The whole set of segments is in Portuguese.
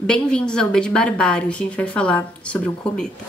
Bem-vindos ao B de Barbário, a gente vai falar sobre um cometa.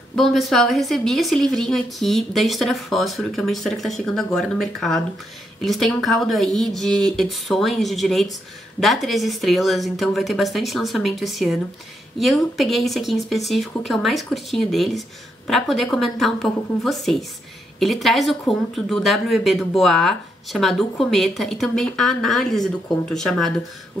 Bom, pessoal, eu recebi esse livrinho aqui da editora Fósforo, que é uma editora que está chegando agora no mercado. Eles têm um caldo aí de edições de direitos da Três Estrelas, então vai ter bastante lançamento esse ano. E eu peguei esse aqui em específico, que é o mais curtinho deles, para poder comentar um pouco com vocês. Ele traz o conto do W.E.B. do Bois, chamado O Cometa, e também a análise do conto, chamado O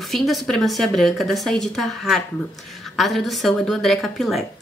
Fim da Supremacia Branca, da Saidita Hartmann. A tradução é do André Capilé.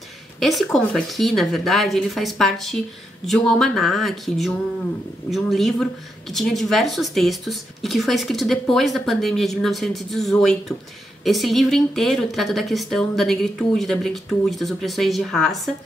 Esse conto aqui, na verdade, ele faz parte de um almanaque, de um, de um livro que tinha diversos textos e que foi escrito depois da pandemia de 1918. Esse livro inteiro trata da questão da negritude, da branquitude, das opressões de raça.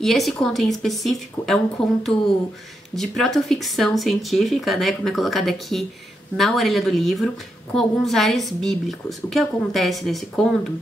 E esse conto em específico é um conto de protoficção científica, né, como é colocado aqui na orelha do livro, com alguns ares bíblicos. O que acontece nesse conto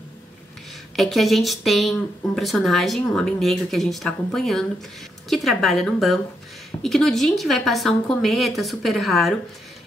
é que a gente tem um personagem, um homem negro que a gente está acompanhando, que trabalha num banco e que no dia em que vai passar um cometa super raro,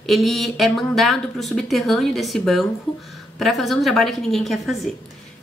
ele é mandado para o subterrâneo desse banco para fazer um trabalho que ninguém quer fazer.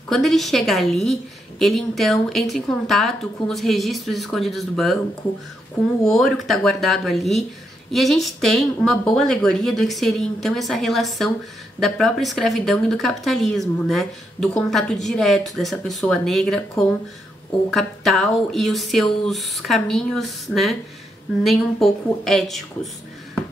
Quando ele chega ali, ele então entra em contato com os registros escondidos do banco, com o ouro que está guardado ali, e a gente tem uma boa alegoria do que seria então essa relação da própria escravidão e do capitalismo, né? Do contato direto dessa pessoa negra com o capital e os seus caminhos, né? Nem um pouco éticos.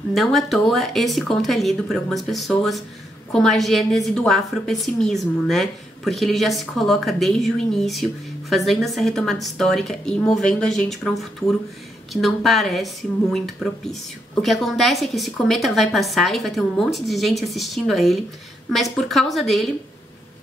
Não à toa esse conto é lido por algumas pessoas como a gênese do afropessimismo, né? Porque ele já se coloca desde o início, fazendo essa retomada histórica e movendo a gente para um futuro que não parece muito propício. O que acontece é que esse cometa vai passar e vai ter um monte de gente assistindo a ele, mas por causa dele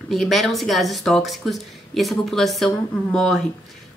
liberam-se gases tóxicos e essa população morre.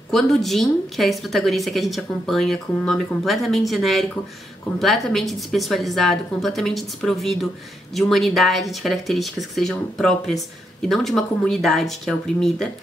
Quando o Jim, que é esse protagonista que a gente acompanha, com um nome completamente genérico, completamente despessoalizado, completamente desprovido de humanidade, de características que sejam próprias e não de uma comunidade que é oprimida,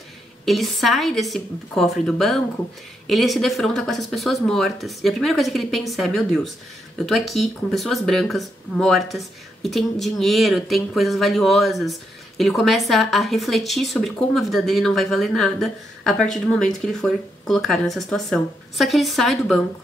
ele sai desse cofre do banco, ele se defronta com essas pessoas mortas. E a primeira coisa que ele pensa é: meu Deus, eu tô aqui com pessoas brancas mortas e tem dinheiro, tem coisas valiosas. Ele começa a refletir sobre como a vida dele não vai valer nada a partir do momento que ele for colocado nessa situação. Só que ele sai do banco.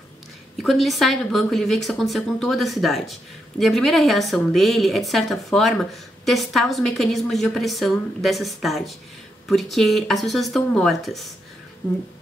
E quando ele sai do banco, ele vê que isso aconteceu com toda a cidade. E a primeira reação dele é, de certa forma, testar os mecanismos de opressão dessa cidade porque as pessoas estão mortas.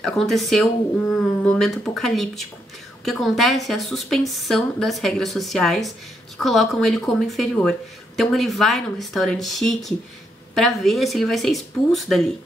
Aconteceu um momento apocalíptico. O que acontece é a suspensão das regras sociais que colocam ele como inferior. Então ele vai num restaurante chique para ver se ele vai ser expulso dali.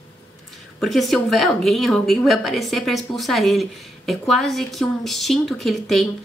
Porque se houver alguém, alguém vai aparecer para expulsar ele. É quase que um instinto que ele tem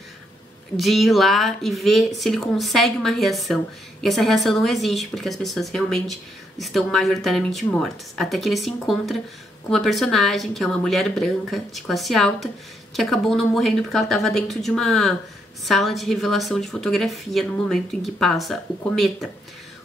de ir lá e ver se ele consegue uma reação. E essa reação não existe, porque as pessoas realmente estão majoritariamente mortas. Até que ele se encontra com uma personagem que é uma mulher branca de classe alta que acabou não morrendo porque ela estava dentro de uma sala de revelação de fotografia no momento em que passa o cometa.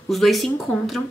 Os dois se encontram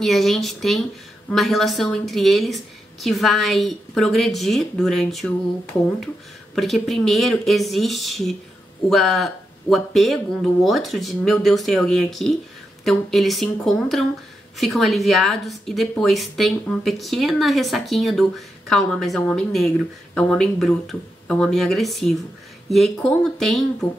e a gente tem uma relação entre eles que vai progredir durante o conto, porque primeiro existe o, a, o apego um do outro, de meu Deus, tem alguém aqui. Então eles se encontram ficam aliviados e depois tem uma pequena ressaquinha do calma, mas é um homem negro, é um homem bruto, é um homem agressivo. E aí, com o tempo,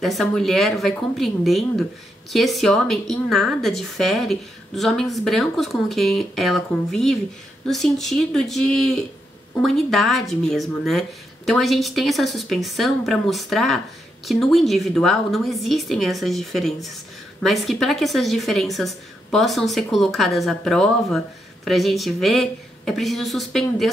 essa mulher vai compreendendo que esse homem em nada difere dos homens brancos com quem ela convive, no sentido de humanidade mesmo, né? Então a gente tem essa suspensão para mostrar que no individual não existem essas diferenças, mas que para que essas diferenças possam ser colocadas à prova para a gente ver, é preciso suspender a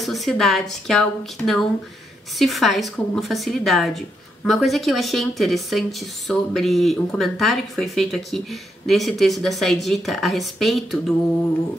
sociedade, que é algo que não se faz com uma facilidade. Uma coisa que eu achei interessante sobre um comentário que foi feito aqui nesse texto da Saidita a respeito do,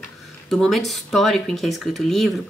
do momento histórico em que é escrito o livro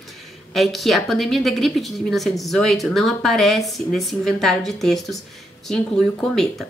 é que a pandemia da gripe de 1918 não aparece nesse inventário de textos que inclui o cometa.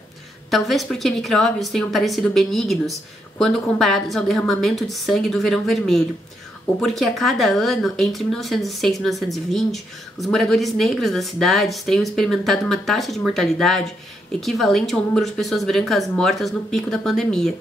Talvez porque micróbios tenham parecido benignos quando comparados ao derramamento de sangue do verão vermelho, ou porque a cada ano, entre 1906 e 1920, os moradores negros das cidades tenham experimentado uma taxa de mortalidade equivalente ao número de pessoas brancas mortas no pico da pandemia.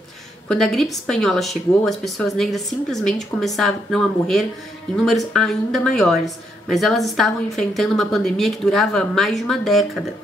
Quando a gripe espanhola chegou, as pessoas negras simplesmente começaram a morrer em números ainda maiores, mas elas estavam enfrentando uma pandemia que durava mais de uma década.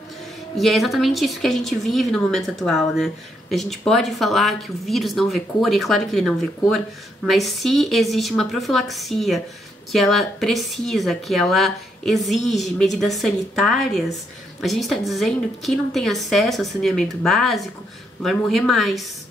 E é exatamente isso que a gente vive no momento atual, né? A gente pode falar que o vírus não vê cor, e é claro que ele não vê cor, mas se existe uma profilaxia que ela precisa, que ela exige medidas sanitárias, a gente está dizendo que quem não tem acesso ao saneamento básico vai morrer mais.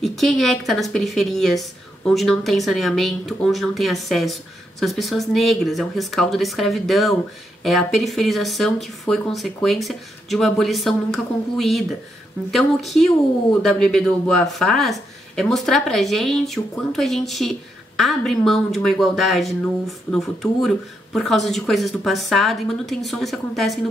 E quem é que está nas periferias, onde não tem saneamento, onde não tem acesso? São as pessoas negras, é o rescaldo da escravidão, é a periferização que foi consequência de uma abolição nunca concluída. Então, o que o WB do Boa faz é mostrar pra gente o quanto a gente abre mão de uma igualdade no, no futuro por causa de coisas do passado e manutenções que acontecem no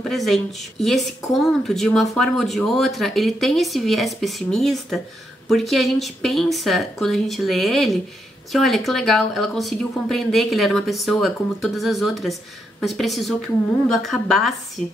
presente. E esse conto, de uma forma ou de outra, ele tem esse viés pessimista porque a gente pensa, quando a gente lê ele, que olha que legal, ela conseguiu compreender que ele era uma pessoa como todas as outras, mas precisou que o mundo acabasse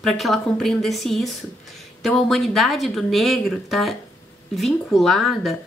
para que ela compreendesse isso. Então a humanidade do negro está vinculada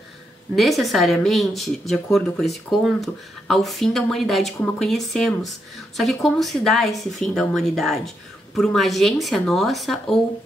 necessariamente, de acordo com esse conto, ao fim da humanidade como a conhecemos. Só que como se dá esse fim da humanidade? Por uma agência nossa ou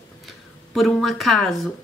por um acaso?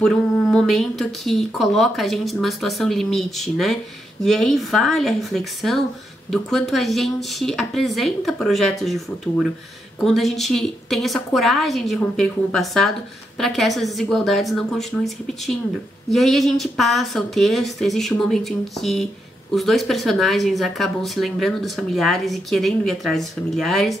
Por um momento que coloca a gente numa situação limite, né? E aí vale a reflexão do quanto a gente apresenta projetos de futuro, quando a gente tem essa coragem de romper com o passado para que essas desigualdades não continuem se repetindo. E aí a gente passa o texto, existe um momento em que os dois personagens acabam se lembrando dos familiares e querendo ir atrás dos familiares,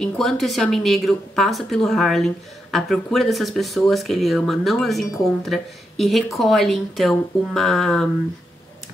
enquanto esse homem negro passa pelo Harlem à procura dessas pessoas que ele ama, não as encontra e recolhe então uma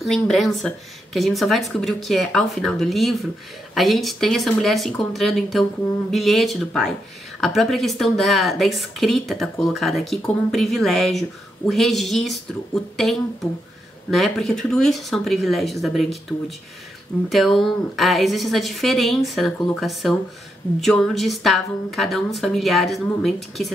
lembrança, que a gente só vai descobrir o que é ao final do livro, a gente tem essa mulher se encontrando então com um bilhete do pai. A própria questão da, da escrita está colocada aqui como um privilégio, o registro, o tempo, né? Porque tudo isso são privilégios da branquitude. Então, existe essa diferença na colocação de onde estavam cada um dos familiares no momento em que esse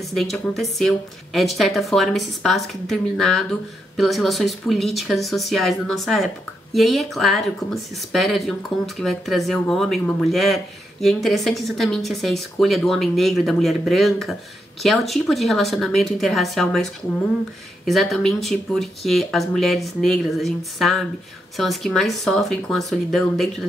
acidente aconteceu. É, de certa forma, esse espaço que é determinado pelas relações políticas e sociais da nossa época. E aí, é claro, como se espera de um conto que vai trazer um homem e uma mulher, e é interessante exatamente essa escolha do homem negro e da mulher branca, que é o tipo de relacionamento interracial mais comum, exatamente porque as mulheres negras, a gente sabe, são as que mais sofrem com a solidão dentro da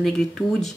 negritude.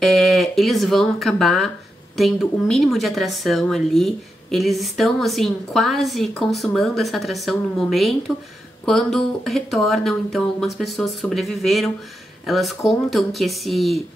É, eles vão acabar tendo o mínimo de atração ali eles estão assim quase consumando essa atração no momento quando retornam então algumas pessoas que sobreviveram, elas contam que esse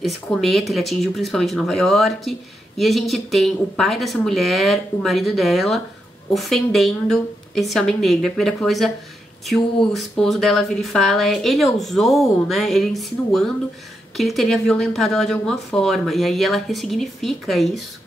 esse cometa ele atingiu principalmente Nova York e a gente tem o pai dessa mulher, o marido dela ofendendo esse homem negro. A primeira coisa que o esposo dela vira e fala é ele ousou, né? Ele insinuando que ele teria violentado ela de alguma forma. E aí ela ressignifica isso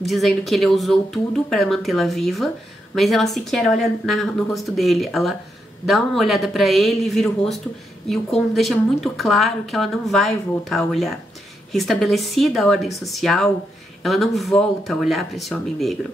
dizendo que ele usou tudo para mantê-la viva, mas ela sequer olha na, no rosto dele. Ela dá uma olhada para ele, vira o rosto e o conto deixa muito claro que ela não vai voltar a olhar. Restabelecida a ordem social, ela não volta a olhar para esse homem negro,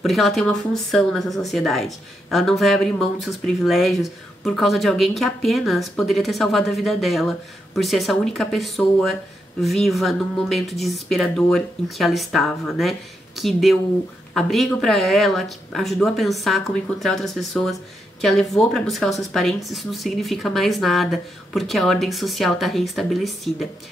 porque ela tem uma função nessa sociedade. Ela não vai abrir mão de seus privilégios por causa de alguém que apenas poderia ter salvado a vida dela, por ser essa única pessoa viva num momento desesperador em que ela estava, né? que deu abrigo para ela, que ajudou a pensar como encontrar outras pessoas, que a levou para buscar os seus parentes, isso não significa mais nada, porque a ordem social está reestabelecida.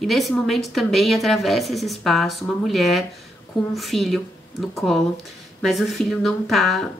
E nesse momento também atravessa esse espaço uma mulher com um filho no colo, mas o filho não está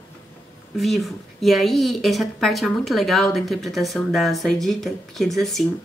vivo. E aí, essa parte é muito legal da interpretação da Saidita, que diz assim: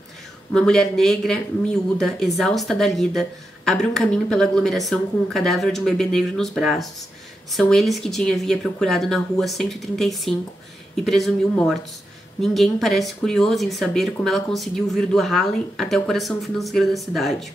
uma mulher negra, miúda, exausta da lida, abre um caminho pela aglomeração com o cadáver de um bebê negro nos braços. São eles que Jim havia procurado na rua 135 e presumiu mortos. Ninguém parece curioso em saber como ela conseguiu vir do Harlem até o coração financeiro da cidade.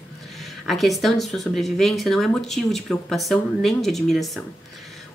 A questão de sua sobrevivência não é motivo de preocupação nem de admiração.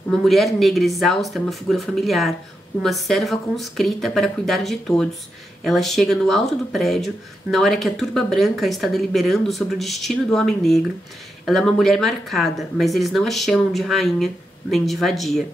Uma mulher negra exausta é uma figura familiar, uma serva conscrita para cuidar de todos. Ela chega no alto do prédio, na hora que a turba branca está deliberando sobre o destino do homem negro. Ela é uma mulher marcada, mas eles não a chamam de rainha nem de vadia.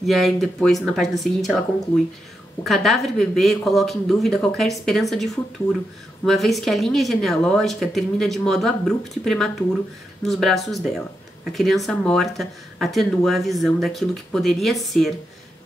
E aí depois, na página seguinte, ela conclui. O cadáver bebê coloca em dúvida qualquer esperança de futuro, uma vez que a linha genealógica termina de modo abrupto e prematuro nos braços dela. A criança morta atenua a visão daquilo que poderia ser,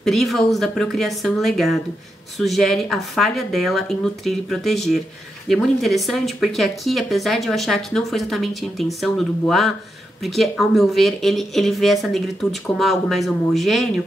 priva-os da procriação e legado, sugere a falha dela em nutrir e proteger. E é muito interessante porque aqui, apesar de eu achar que não foi exatamente a intenção do Dubois, porque ao meu ver ele, ele vê essa negritude como algo mais homogêneo,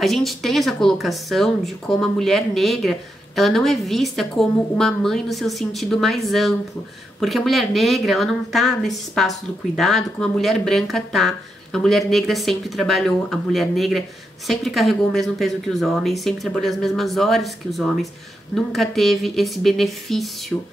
a gente tem essa colocação de como a mulher negra ela não é vista como uma mãe no seu sentido mais amplo, porque a mulher negra ela não está nesse espaço do cuidado como a mulher branca tá. A mulher negra sempre trabalhou, a mulher negra sempre carregou o mesmo peso que os homens, sempre trabalhou as mesmas horas que os homens, nunca teve esse benefício,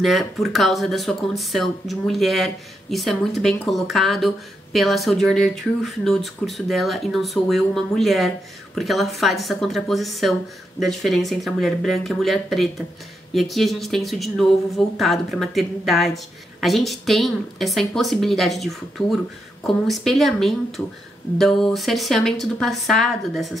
né, por causa da sua condição de mulher. Isso é muito bem colocado pela Sojourner Truth no discurso dela e não sou eu uma mulher, porque ela faz essa contraposição da diferença entre a mulher branca e a mulher preta. E aqui a gente tem isso de novo voltado para a maternidade. A gente tem essa impossibilidade de futuro como um espelhamento do cerceamento do passado dessas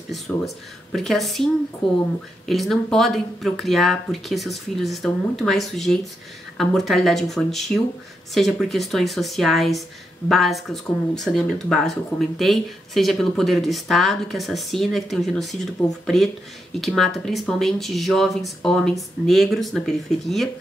pessoas. Porque assim como eles não podem procriar porque seus filhos estão muito mais sujeitos à mortalidade infantil, seja por questões sociais, básicas, como o saneamento básico, eu comentei, seja pelo poder do Estado, que assassina, que tem o genocídio do povo preto e que mata principalmente jovens homens negros na periferia,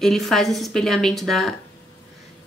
ele faz esse espelhamento da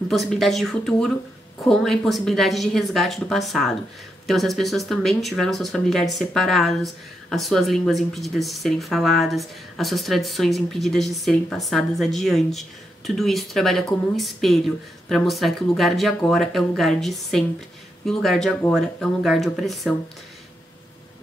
impossibilidade de futuro com a impossibilidade de resgate do passado. Então, essas pessoas também tiveram seus familiares separados, as suas línguas impedidas de serem faladas, as suas tradições impedidas de serem passadas adiante. Tudo isso trabalha como um espelho para mostrar que o lugar de agora é o lugar de sempre e o lugar de agora é um lugar de opressão.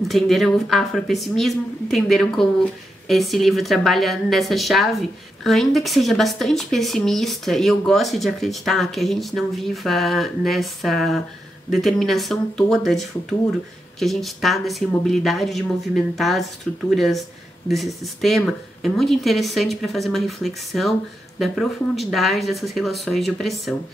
Entenderam o afropessimismo? Entenderam como esse livro trabalha nessa chave? Ainda que seja bastante pessimista, e eu gosto de acreditar que a gente não viva nessa determinação toda de futuro, que a gente está nessa imobilidade de movimentar as estruturas desse sistema, é muito interessante para fazer uma reflexão da profundidade dessas relações de opressão.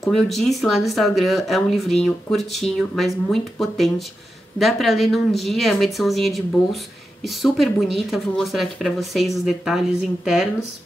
Como eu disse lá no Instagram, é um livrinho curtinho, mas muito potente. Dá para ler num dia, é uma ediçãozinha de bolso e super bonita. Vou mostrar aqui para vocês os detalhes internos.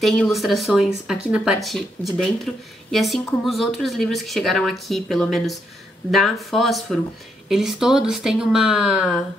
Tem ilustrações aqui na parte de dentro e assim como os outros livros que chegaram aqui, pelo menos da Fósforo, eles todos têm uma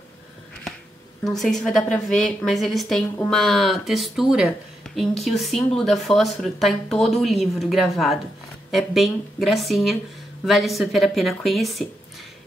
não sei se vai dar para ver, mas eles têm uma textura em que o símbolo da fósforo está em todo o livro gravado. É bem gracinha, vale super a pena conhecer.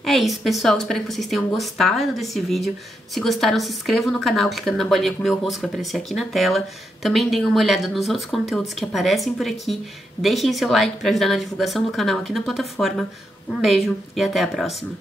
É isso, pessoal. Espero que vocês tenham gostado desse vídeo. Se gostaram, se inscrevam no canal clicando na bolinha com o meu rosto que vai aparecer aqui na tela. Também deem uma olhada nos outros conteúdos que aparecem por aqui. Deixem seu like para ajudar na divulgação do canal aqui na plataforma. Um beijo e até a próxima.